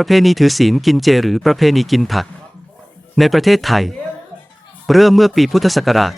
ประเพณีถือศีลกินเจหรือประเพณีกินผัก ในประเทศไทย เริ่มเมื่อปีพุทธศักราช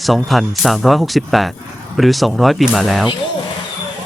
2368 หรือ 200 ปีมาแล้ว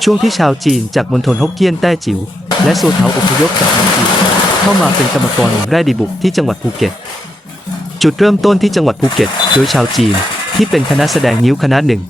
ช่วงที่ชาวจีนจากมณฑลฮกเกี้ยนแต้จิ๋วและโซเทาอพยพจากเมืองจีนเข้ามาเป็นกรรมกรแร่ดีบุกที่จังหวัดภูเก็ต จุดเริ่มต้นที่จังหวัดภูเก็ต โดยชาวจีนที่เป็นคณะแสดงนิ้วคณะหนึ่ง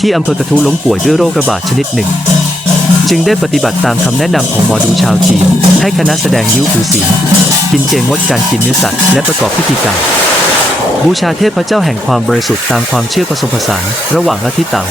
ที่อำเภอกระทู้ล้มป่วยด้วยโรคระบาดชนิดหนึ่ง จึงได้ปฏิบัติตามคำแนะนำของหมอดูชาวจีน ให้คณะแสดงนิ้วถือศีลกินเจงดการกินเนื้อสัตว์และประกอบพิธีกรรมบูชาเทพเจ้าแห่งความบริสุทธิ์ตามความเชื่อผสมผสานระหว่างลัทธิเต๋า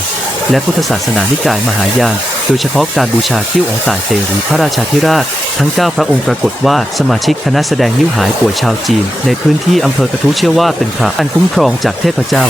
และพุทธศาสนานิกายมหายานโดยเฉพาะการบูชาคิ้วองค์ต่ายเตหรือพระราชาธิราช ทั้ง 9 พระองค์ปรากฏว่าสมาชิกคณะแสดงนิ้วหายป่วยชาวจีน ในพื้นที่อำเภอกระทู้เชื่อว่าเป็นพระอันคุ้มครองจากเทพเจ้า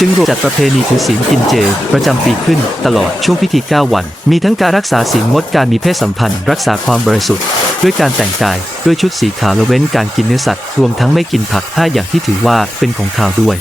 จึงรวมจัดประเพณีถือศีลกินเจ ประจำปีขึ้น ตลอดช่วงพิธี 9 วัน มีทั้งการรักษาศีลงดการมีเพศสัมพันธ์ รักษาความบริสุทธิ์ ด้วยการแต่งกาย ด้วยชุดสีขาวละเว้นการกินเนื้อสัตว์ รวมทั้งไม่กินผัก5อย่างที่ถือว่าเป็นของขาวด้วย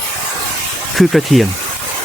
คือกระเทียม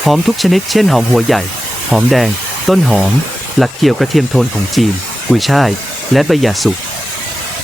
หอมทุกชนิด เช่นหอมหัวใหญ่ หอมแดง ต้นหอม หลักเกี่ยวกระเทียมโทนของจีน กุยช่าย และใบหยาสุก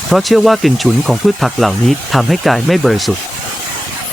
เพราะเชื่อว่ากลิ่นฉุนของพืชผักเหล่านี้ทำให้กายไม่บริสุทธิ์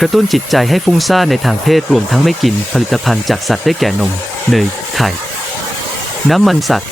กระตุ้นจิตใจให้ฟุ้งซ่านในทางเพศรวมทั้งไม่กินผลิตภัณฑ์จากสัตว์ได้แก่นม เนย ไข่ น้ำมันสัตว์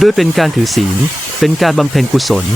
ด้วยเป็นการถือศีล เป็นการบำเพ็ญกุศล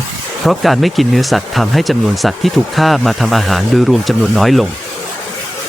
เพราะการไม่กินเนื้อสัตว์ทำให้จำนวนสัตว์ที่ถูกฆ่ามาทำอาหารโดยรวมจำนวนน้อยลง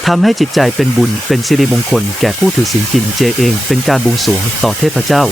ทำให้จิตใจเป็นบุญเป็นสิริมงคลแก่ผู้ถือศีลกินเจเอง เป็นการบวงสรวงต่อเทพเจ้า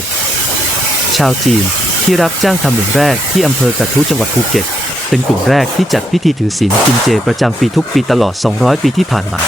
ชาวจีนที่รับจ้างทำเหมืองแรกที่อำเภอกระทู้จังหวัดภูเก็ต เป็นกลุ่มแรกที่จัดพิธีถือศีลกินเจประจำปีทุกปีตลอด 200 ปีที่ผ่านมา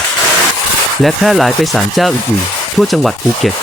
และแพร่หลายไปศาลเจ้าอื่นๆ ทั่วจังหวัดภูเก็ต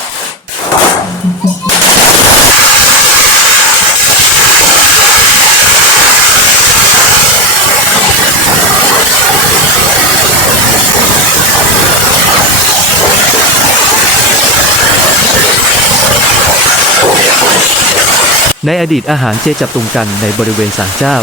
ในอดีตอาหารเจจับตุงกันในบริเวณศาลเจ้า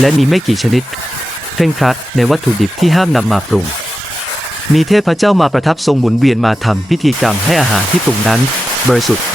และมีไม่กี่ชนิดเคร่งครัดในวัตถุดิบที่ห้ามนำมาปรุง มีเทพเจ้ามาประทับทรงหมุนเวียนมาทำพิธีกรรมให้อาหารที่ปรุงนั้น บริสุทธิ์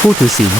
ผู้ถือศีล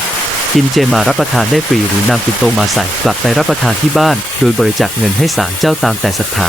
กินเจมารับประทานได้ฟรีหรือนำปิ่นโตมาใส่กลับไปรับประทานที่บ้าน โดยบริจาคเงินให้ศาลเจ้าตามแต่ศรัทธา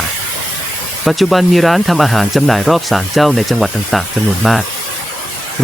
ปัจจุบันมีร้านทำอาหารจำหน่ายรอบศาลเจ้าในจังหวัดต่างๆจำนวนมาก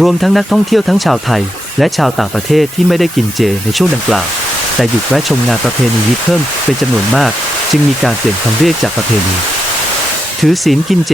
รวมทั้งนักท่องเที่ยวทั้งชาวไทย และชาวต่างประเทศที่ไม่ได้กินเจในช่วงดังกล่าว แต่หยุดแวะชมงานประเพณีนี้เพิ่มเป็นจำนวนมาก จึงมีการเปลี่ยนคำเรียกจากประเพณี ถือศีลกินเจ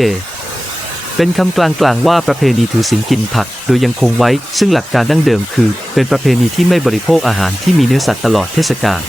เป็นคำกลางๆว่าประเพณีถือศีลกินผัก โดยยังคงไว้ ซึ่งหลักการดั้งเดิมคือ เป็นประเพณีที่ไม่บริโภคอาหารที่มีเนื้อสัตว์ตลอดเทศกาล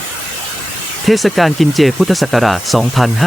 เทศกาลกินเจพุทธศักราช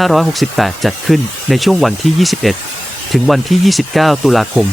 2568 จัดขึ้นในช่วงวันที่ 21 ถึงวันที่ 29 ตุลาคม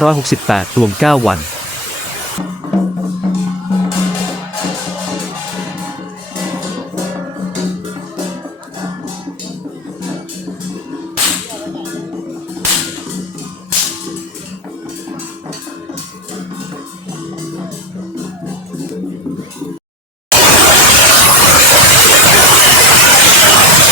2568 รวม 9 วัน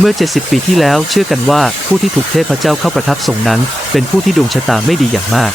เมื่อ 70 ปีที่แล้วเชื่อกันว่าผู้ที่ถูกเทพเจ้าเข้าประทับทรงนั้น เป็นผู้ที่ดวงชะตาไม่ดีอย่างมาก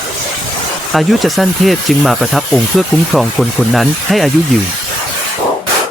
อายุจะสั้นเทพจึงมาประทับองค์เพื่อคุ้มครองคนคนนั้นให้อายุยืน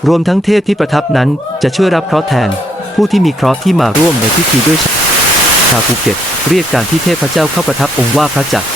รวมทั้งเทพที่ประทับนั้นจะช่วยรับเคราะห์แทน ผู้ที่มีเคราะห์ที่มาร่วมในพิธีด้วยชาวภูเก็ตเรียกการที่เทพเจ้าเข้าประทับองค์ว่าพระจักร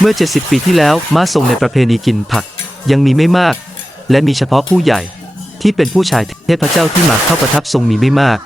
เมื่อ 70 ปีที่แล้วม้าทรงในประเพณีกินผัก ยังมีไม่มาก และมีเฉพาะผู้ใหญ่ ที่เป็นผู้ชายเทพเจ้าที่มาเข้าประทับทรงมีไม่มาก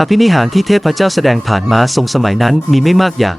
อภินิหารที่เทพเจ้าแสดงผ่านม้าทรงสมัยนั้นมีไม่มากอย่าง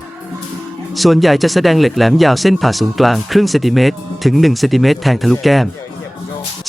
ส่วนใหญ่จะแสดงเหล็กแหลมยาวเส้นผ่าศูนย์กลางครึ่งเซนติเมตรถึง1เซนติเมตรแทงทะลุแก้ม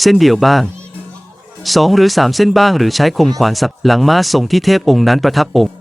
เส้นเดียวบ้าง 2 หรือ 3 เส้นบ้างหรือใช้คมขวานสับหลังม้าทรงที่เทพองค์นั้นประทับองค์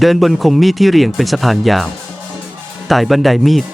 เดินบนคมมีดที่เรียงเป็นสะพานยาวไต่บันไดมีด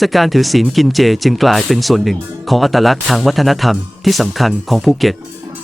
ศกาลถือศีลกินเจจึงกลายเป็นส่วนหนึ่ง ของอัตลักษณ์ทางวัฒนธรรมที่สำคัญของภูเก็ต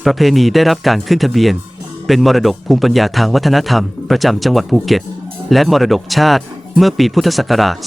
ประเพณีได้รับการขึ้นทะเบียน เป็นมรดกภูมิปัญญาทางวัฒนธรรม ประจำจังหวัดภูเก็ต และมรดกชาติเมื่อปีพุทธศักราช 2561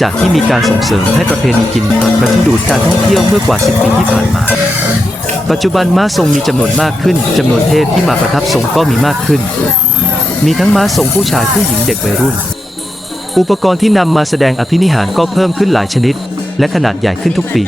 จากที่มีการส่งเสริมให้ประเพณีกินผักกระตุ้นดูดการท่องเที่ยวเมื่อกว่า 10 ปีที่ผ่านมา ปัจจุบันม้าทรงมีจำนวนมากขึ้นจำนวนเทพที่มาประทับทรงก็มีมากขึ้น มีทั้งม้าทรงผู้ชายผู้หญิงเด็กวัยรุ่น อุปกรณ์ที่นำมาแสดงอภินิหารก็เพิ่มขึ้นหลายชนิด และขนาดใหญ่ขึ้นทุกปี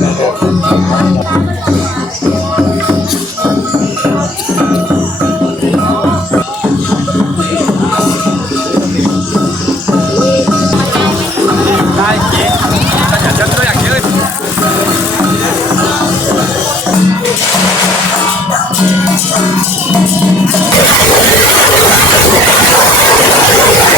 ได้